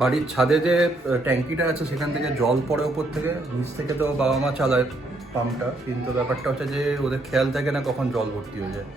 বাড়ির ছাদে যে ট্যাঙ্কিটা আছে, সেখান থেকে জল পড়ে উপর থেকে। নিচ থেকে তো বাবা মা চালায় পাম্পটা। কিন্তু ব্যাপারটা হচ্ছে যে, ওদের খেয়াল থাকে না কখন জল ভর্তি হয়ে যায়।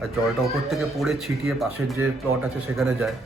আর জলটা উপর থেকে পড়ে ছিটিয়ে পাশের যে প্লট আছে, সেখানে যায়।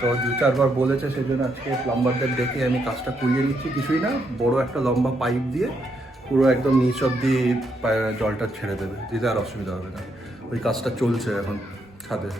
তো দু চারবার বলেছে সেই জন্য আজকে প্লাম্বারদের ডেকে আমি কাজটা করিয়ে নিচ্ছি। কিছুই না, বড় একটা লম্বা পাইপ দিয়ে পুরো একদম নিচ অব্দি জলটা ছেড়ে দেবে। দিতে আর অসুবিধা হবে না। ওই কাজটা চলছে এখন ছাদে।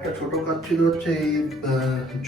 একটা ছোট কাজ ছিল হচ্ছে এই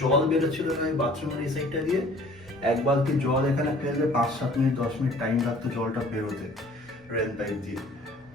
জল বেরোচ্ছিল না বাথরুমের এই সাইডটা দিয়ে। এক বালতি জল এখানে ফেললে পাঁচ, সাত মিনিট, দশ মিনিট টাইম লাগতো জলটা বেরোতে রেন পাইপ দিয়ে।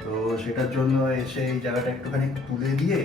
তো সেটার জন্য এসে এই জায়গাটা একটুখানি তুলে দিয়ে,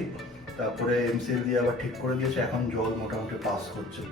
তারপরে এমসিএল দিয়ে আবার ঠিক করে দিয়েছে, এখন জল মোটামুটি পাস করছে।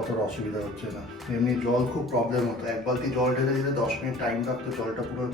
অতটা অসুবিধা হচ্ছে না। এমনি জল খুব প্রবলেম হতো। এক বালতি জল ঢেলে দিলে দশ মিনিট টাইম লাগতো, জলটা পুরো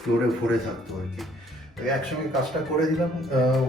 ফ্লোরে ভরে থাকতো আর কি। একসঙ্গে কাজটা করে দিলাম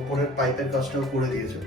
উপরের পাইপের কাজটাও করে দিয়েছে।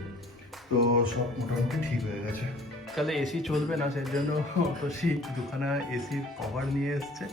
তো সব মোটামুটি ঠিক হয়ে গেছে। তাহলে এসি চলবে না সেই জন্য অতসী দুখানা এসির কভার নিয়ে এসছে।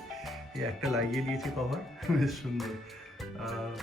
এই একটা লাগিয়ে দিয়েছি কভার বেশ সুন্দর।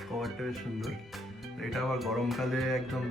কভারটা বেশ সুন্দর। এটা আবার গরমকালে একদম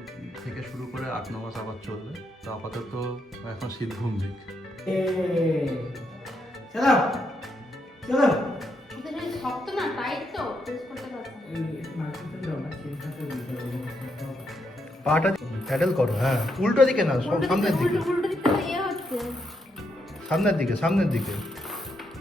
থেকে শুরু করে আট ন মাস আবার চলবে। তো আপাতত এখন শীত ঘুম দিক চলো চলো শক্ত না টাইট তো প্রেস করতে পাটা প্যাডেল করো হ্যাঁ উল্টো দিকে না সব উল্টো সামনের দিকে দিকে উল্টো উল্টো দিকে ইয়ে হচ্ছে সামনের দিকে সামনের দিকে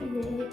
এই যে, এই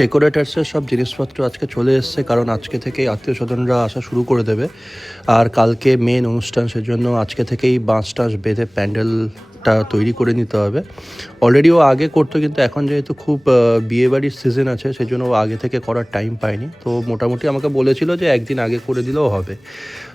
ডেকোরেটার্সের সব জিনিসপত্র আজকে চলে এসছে, কারণ আজকে থেকেই আত্মীয় স্বজনরা আসা শুরু করে দেবে। আর কালকে মেন অনুষ্ঠান সেজন্য আজকে থেকেই বাঁশ টাঁশ বেঁধে প্যান্ডেলটা তৈরি করে নিতে হবে। অলরেডি ও আগে করতো, কিন্তু এখন যেহেতু খুব বিয়েবাড়ির সিজন আছে, সেজন্য ও আগে থেকে করার টাইম পায়নি। তো মোটামুটি আমাকে বলেছিল যে একদিন আগে করে দিলেও হবে।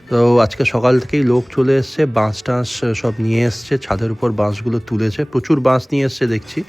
তো আজকে সকাল থেকেই লোক চলে এসছে বাঁশ টাঁশ সব নিয়ে এসছে, ছাদের উপর বাঁশগুলো তুলেছে। প্রচুর বাঁশ নিয়ে এসছে, দেখছি।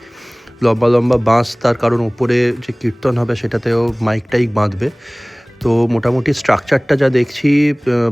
লম্বা লম্বা বাঁশ তার কারণ উপরে যে কীর্তন হবে সেটাতেও মাইক টাইক বাঁধবে। তো মোটামুটি স্ট্রাকচারটা যা দেখছি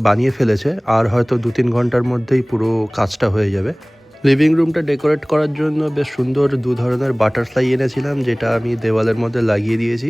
বানিয়ে ফেলেছে, আর হয়তো দু তিন ঘণ্টার মধ্যেই পুরো কাজটা হয়ে যাবে। লিভিং রুমটা ডেকোরেট করার জন্য বেশ সুন্দর দু ধরনের বাটারফ্লাই এনেছিলাম, যেটা আমি দেওয়ালের মধ্যে লাগিয়ে দিয়েছি।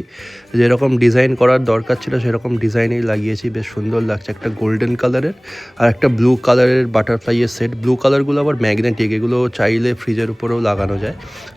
যেরকম ডিজাইন করার দরকার ছিল, সেরকম ডিজাইনেই লাগিয়েছি। বেশ সুন্দর লাগছে একটা গোল্ডেন কালারের আর একটা ব্লু কালারের বাটারফ্লাইয়ের সেট ব্লু কালারগুলো আবার ম্যাগনেটিক এগুলো চাইলে ফ্রিজের উপরেও লাগানো যায়।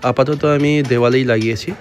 আপাতত আমি দেওয়ালেই লাগিয়েছি।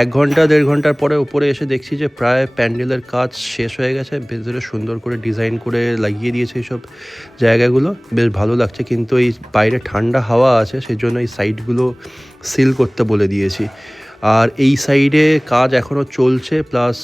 এক ঘণ্টা, দেড় ঘণ্টার পরে উপরে এসে দেখছি যে প্রায় প্যান্ডেলের কাজ শেষ হয়ে গেছে। ভেতরে সুন্দর করে ডিজাইন করে লাগিয়ে দিয়েছে এইসব জায়গাগুলো। বেশ ভালো লাগছে, কিন্তু এই বাইরে ঠান্ডা হাওয়া আছে সেই জন্য এই সাইডগুলো সিল করতে বলে দিয়েছি। আর এই সাইডে কাজ এখনও চলছে প্লাস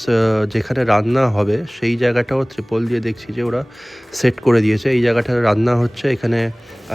যেখানে রান্না হবে, সেই জায়গাটাও ত্রিপল দিয়ে দেখছি যে ওরা সেট করে দিয়েছে। এই জায়গাটা রান্না হচ্ছে, এখানে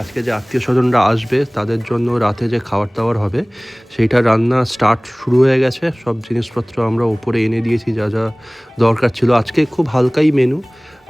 আজকে যে আত্মীয় স্বজনরা আসবে, তাদের জন্য রাতে যে খাবার দাবার হবে, সেইটা রান্না স্টার্ট শুরু হয়ে গেছে। সব জিনিসপত্র আমরা উপরে এনে দিয়েছি, যা যা দরকার ছিল। আজকে খুব হালকাই মেনু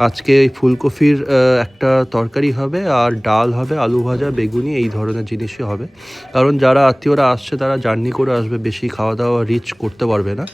আজকে ফুলকপির একটা তরকারি হবে, আর ডাল হবে, আলু ভাজা, বেগুনি, এই ধরনের জিনিসই হবে। কারণ যারা আত্মীয়রা আসছে, তারা জার্নি করে আসবে বেশি খাওয়া দাওয়া রিচ করতে পারবে না।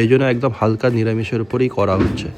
এই জন্য একদম হালকা নিরামিষের উপরেই করা হচ্ছে।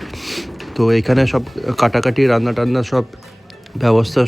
তো এখানে সব কাটাকাটি রান্না টান্না সব ব্যবস্থা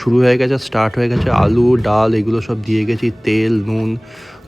শুরু হয়ে গেছে স্টার্ট হয়ে গেছে। আলু, ডাল, এগুলো সব দিয়ে গেছি, তেল, নুন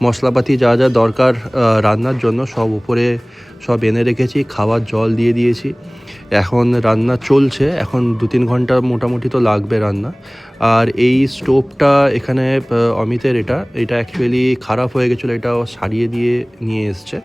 মশলাপাতি যা যা দরকার রান্নার জন্য সব উপরে সব এনে রেখেছি খাবার জল দিয়ে দিয়েছি। এখন রান্না চলছে, এখন দু তিন ঘণ্টা মোটামুটি তো লাগবে রান্না। আর এই স্টোভটা এখানে অমিতের এটা এটা অ্যাকচুয়ালি খারাপ হয়ে গেছিল, এটা সারিয়ে দিয়ে নিয়ে এসছে।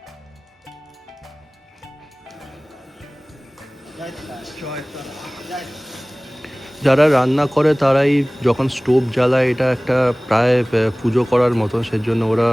যারা রান্না করে তারাই যখন স্টোভ জ্বালায়, এটা একটা প্রায় পুজো করার মতো। সেজন্য ওরা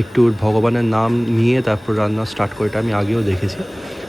একটু ভগবানের নাম নিয়ে তারপর রান্না স্টার্ট করে। এটা আমি আগেও দেখেছি।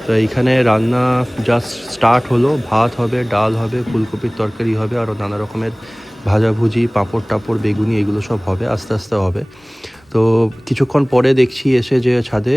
তো এইখানে রান্না জাস্ট স্টার্ট হলো। ভাত হবে, ডাল হবে, ফুলকপির তরকারি হবে আরও নানা রকমের ভাজাভুজি পাঁপড় টাপড় বেগুনি, এগুলো সব হবে, আস্তে আস্তে হবে। তো কিছুক্ষণ পরে দেখছি এসে যে ছাদে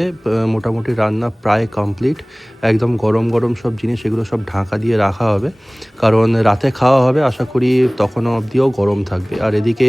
মোটামুটি রান্না প্রায় কমপ্লিট একদম গরম গরম সব জিনিস, এগুলো সব ঢাকা দিয়ে রাখা হবে। কারণ রাতে খাওয়া হবে, আশা করি তখনও অবধিও গরম থাকবে। আর এদিকে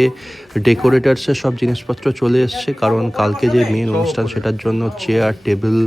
ডেকোরেটার্সের সব জিনিসপত্র চলে এসছে, কারণ কালকে যে মেন অনুষ্ঠান সেটার জন্য চেয়ার টেবিল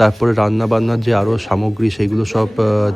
তারপরে রান্না বান্নার যে আরও সামগ্রী, সেগুলো সব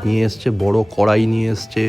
নিয়ে এসছে, বড় কড়াই নিয়ে এসছে,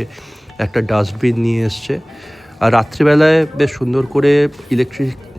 একটা ডাস্টবিন নিয়ে এসছে। আর রাত্রিবেলায় বেশ সুন্দর করে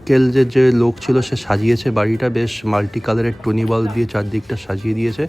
ইলেকট্রিক্যাল যে যে লোক ছিল, সে সাজিয়েছে বাড়িটা। বেশ মাল্টি কালারের টনি বাল্ব দিয়ে চারদিকটা সাজিয়ে দিয়েছে।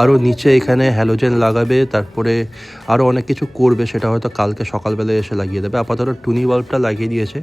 আরও নিচে এখানে হ্যালোজেন লাগাবে, তারপরে আরও অনেক কিছু করবে, সেটা হয়তো কালকে সকালবেলায় এসে লাগিয়ে দেবে। আপাতত টুনি বাল্বটা লাগিয়ে দিয়েছে।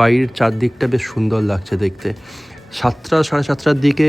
বাড়ির চারদিকটা বেশ সুন্দর লাগছে দেখতে। সাতটা, সাড়ে সাতটার দিকে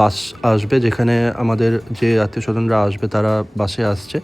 বাস আসবে, যেখানে আমাদের যে আত্মীয় স্বজনরা আসবে, তারা বাসে আসছে।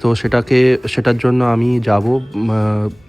তো সেটাকে, সেটার জন্য আমি যাব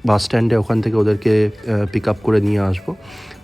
বাস স্ট্যান্ডে, ওখান থেকে ওদেরকে পিক আপ করে নিয়ে আসব।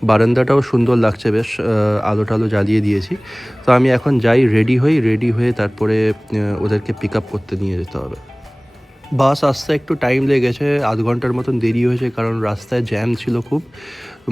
বারান্দাটাও সুন্দর লাগছে বেশ আলো টালো জ্বালিয়ে দিয়েছি। তো আমি এখন যাই রেডি হই রেডি হয়ে তারপরে ওদেরকে পিক আপ করতে নিয়ে যেতে হবে। বাস আসতে একটু টাইম লেগেছে, আধ ঘণ্টার মতন দেরি হয়েছে কারণ রাস্তায় জ্যাম ছিল খুব।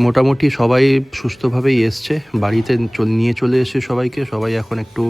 মোটামুটি সবাই সুস্থভাবেই এসছে, বাড়িতে নিয়ে চলে এসে সবাইকে, সবাই এখন একটু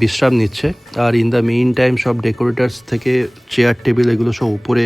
বিশ্রাম নিচ্ছে। আর ইন দ্য মেইন টাইম সব ডেকোরেটার্স থেকে চেয়ার টেবিল এগুলো সব উপরে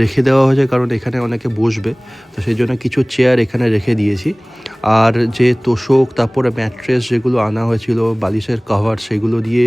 রেখে দেওয়া হয়েছে, কারণ এখানে অনেকে বসবে। তো সেই জন্য কিছু চেয়ার এখানে রেখে দিয়েছি। আর যে তোষক, তারপরে ম্যাট্রেস যেগুলো আনা হয়েছিল, বালিশের কভার সেগুলো দিয়ে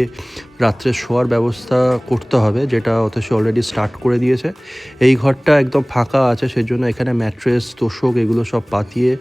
রাত্রে শোয়ার ব্যবস্থা করতে হবে, যেটা অথচ অলরেডি স্টার্ট করে দিয়েছে। এই ঘরটা একদম ফাঁকা আছে, সেই জন্য এখানে ম্যাট্রেস তোষক এগুলো সব পাতিয়ে,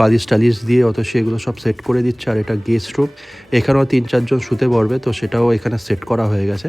বালিশ টালিশ দিয়ে অথচ এগুলো সব সেট করে দিচ্ছে, আর এটা গেস্ট রুম এখানেও তিন চারজন শুতে পড়বে তো সেটাও এখানে সেট করা হয়ে গেছে।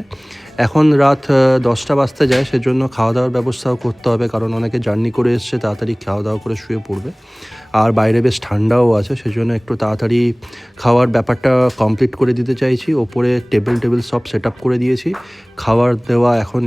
এখন রাত দশটা বাজতে যায়, সেজন্য খাওয়া দাওয়ার ব্যবস্থাও করতে হবে, কারণ অনেকে জার্নি করে এসছে, তাড়াতাড়ি খাওয়া দাওয়া করে শুয়ে পড়বে। আর বাইরে বেশ ঠান্ডাও আছে, সেজন্য একটু তাড়াতাড়ি খাওয়ার ব্যাপারটা কমপ্লিট করে দিতে চাইছি। ওপরে টেবিল টেবিল সব সেট আপ করে দিয়েছি। খাবার দেওয়া এখন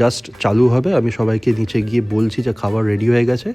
জাস্ট চালু হবে। আমি সবাইকে নিচে গিয়ে বলছি যে খাবার রেডি হয়ে গেছে,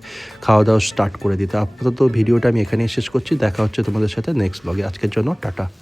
খাওয়া দাওয়া স্টার্ট করে দিতে। আপাতত ভিডিওটা আমি এখানেই শেষ করছি। দেখা হচ্ছে তোমাদের সাথে নেক্সট ব্লগে আজকের জন্য টাটা।